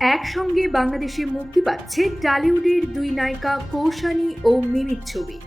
একসঙ্গে বাংলাদেশে মুক্তি পাচ্ছে টালিউডের দুই নায়িকা কৌশানী ও মিমির ছবি।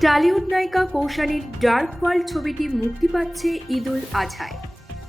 টালিউড নায়িকা কৌশানীর ডার্ক ওয়ার্ল্ড ছবিটি মুক্তি পাচ্ছে ঈদুল আজহায়।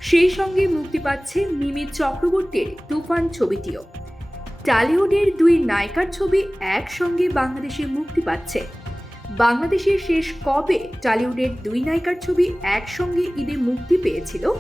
সেই সঙ্গে মুক্তি পাচ্ছে মিমির চক্রবর্তীর তুফান ছবিটিও। টালিউডের দুই নায়িকার ছবি একসঙ্গে বাংলাদেশে মুক্তি পাচ্ছে। বাংলাদেশে শেষ কবে টালিউডের দুই নায়িকার ছবি একসঙ্গে ঈদে মুক্তি পেয়েছিল,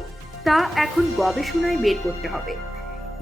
তা এখন গবেষণায় বের করতে হবে।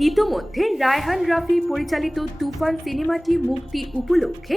ইতোমধ্যে রায়হান রাফি পরিচালিত তুফান সিনেমাটি মুক্তি উপলক্ষে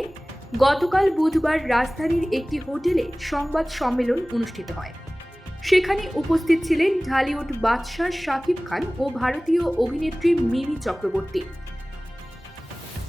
গতকাল বুধবার রাজধানীর একটি হোটেলে সংবাদ সম্মেলন অনুষ্ঠিত হয়। সেখানে উপস্থিত ছিলেন ঢালিউড বাদশাহ শাকিব খান ও ভারতীয় অভিনেত্রী মিমি চক্রবর্তী।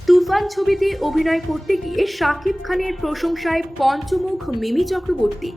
তুফান ছবিতে অভিনয় করতে গিয়ে শাকিব খানের প্রশংসায় পঞ্চমুখ মিমি চক্রবর্তী।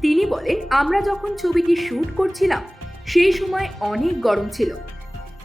তিনি বলেন, আমরা যখন ছবিটি শ্যুট করছিলাম, সেই সময় অনেক গরম ছিল।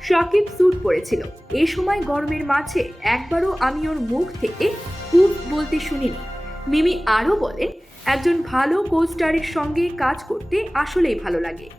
শাকিব স্যুট পরেছিল। এ সময় গরমের মাঝে একবারও আমি ওর মুখ থেকে উপ বলতে শুনিনি। মিমি আরও বলেন, একজন ভালো কোস্টারের সঙ্গে কাজ করতে আসলেই ভালো লাগে।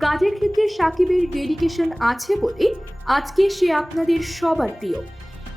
কাজের ক্ষেত্রে সাকিবের ডেডিকেশন আছে বলে আজকে সে আপনাদের সবার প্রিয়।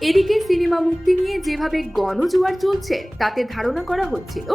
এদিকে সিনেমা মুক্তি নিয়ে যেভাবে গণজোয়ার চলছে, তাতে ধারণা করা হচ্ছিল,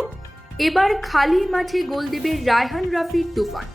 এবার খালি মাঠে গোল দেবে রায়হান রাফির তুফান।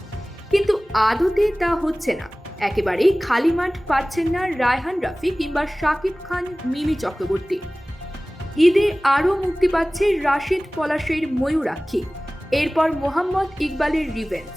কিন্তু আদতে তা হচ্ছে না। একেবারেই খালি মাঠ পাচ্ছেন না রায়হান রাফি কিংবা শাকিব খান মিমি চক্রবর্তী। ঈদে আরও মুক্তি পাচ্ছে রাশিদ পলাশের ময়ূরাক্ষী। এরপর মোহাম্মদ ইকবালের রিভেঞ্জ।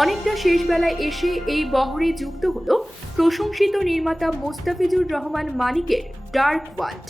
অনেকটা শেষ বেলায় এসে এই বহরে যুক্ত হলো প্রশংসিত নির্মাতা মোস্তাফিজুর রহমান মানিকের ডার্ক ওয়ার্ল্ড।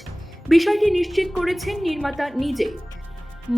বিষয়টি নিশ্চিত করেছেন নির্মাতা নিজেই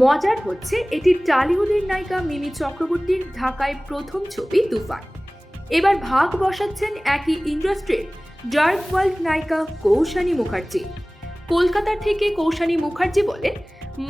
মজার হচ্ছে এটি টালিউডের নায়িকা মিমি চক্রবর্তীর ঢাকায় প্রথম ছবি তুফান। এবার ভাগ বসাচ্ছেন একই ইন্ডাস্ট্রির ডার্ক ওয়ার্ল্ড নায়িকা কৌশানী মুখার্জি। কলকাতা থেকে কৌশানী মুখার্জি বলেন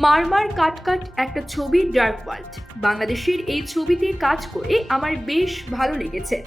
মারমার কাটকাট একটা ছবি ডার্ক ওয়ার্ল্ড বাংলাদেশের এই ছবিতে কাজ করে আমার বেশ ভালো লেগেছে।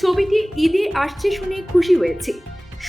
ছবিটি ঈদে আসছে শুনে খুশি হয়েছি।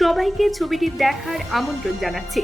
সবাইকে ছবিটি দেখার আমন্ত্রণ জানাচ্ছি।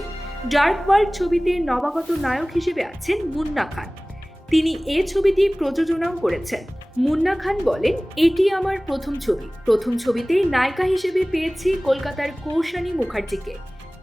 ডার্ক ওয়ার্ল্ড ছবিতে নবাগত নায়ক হিসেবে আছেন মুন্না খান। তিনি এ ছবিটি প্রযোজনাও করেছেন। মুন্না খান বলেন, এটি আমার প্রথম ছবি। প্রথম ছবিতে নায়িকা হিসেবে পেয়েছি কলকাতার কৌশানী মুখার্জিকে।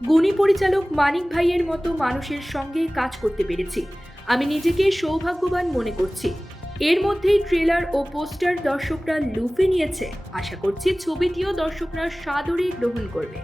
গুণী পরিচালক মানিক ভাইয়ের মতো মানুষের সঙ্গে কাজ করতে পেরেছি। আমি নিজেকে সৌভাগ্যবান মনে করছি। এর মধ্যেই ট্রেলার ও পোস্টার দর্শকরা লুফে নিয়েছে। আশা করছি ছবিটিও দর্শকরা সাদরে গ্রহণ করবে।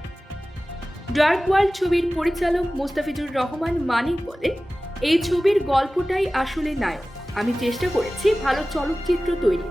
ডার্ক ওয়ার্ল্ড ছবির পরিচালক মোস্তাফিজুর রহমান মানিক বলেন, এই ছবির গল্পটাই আসলে নায়ক। আমি চেষ্টা করেছি ভালো চলচ্চিত্র তৈরি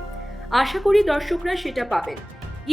আশা করি দর্শকরা সেটা পাবেন।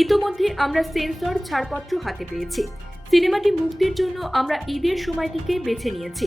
ইতোমধ্যে আমরা সেন্সর, ছাড়পত্র হাতে পেয়েছি। সিনেমাটি মুক্তির জন্য আমরা ঈদের সময়টিকে বেছে নিয়েছি।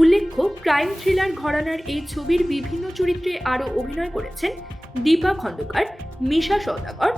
উল্লেখ্য, ক্রাইম থ্রিলার ঘরানার এই ছবির বিভিন্ন চরিত্রে আরও অভিনয় করেছেন দীপা খন্দকার, মিশা সৌদাগর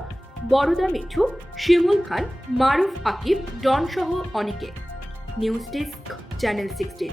বড়দা মিঠু, শিমুল খান, মারুফ আকিব ডন সহ অনেকে। News desk, channel sixteen.